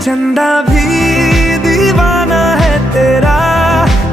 चंदा भी दीवाना है तेरा,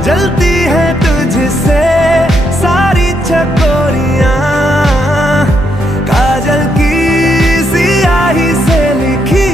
जलती है तुझसे सारी छकोरिया। काजल की सियाही से लिखी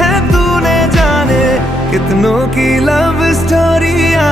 है तूने जाने कितनों की लव स्टोरिया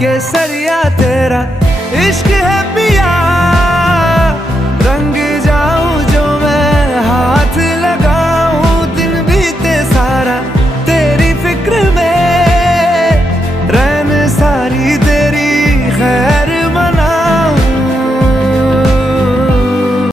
केसरिया तेरा इश्क है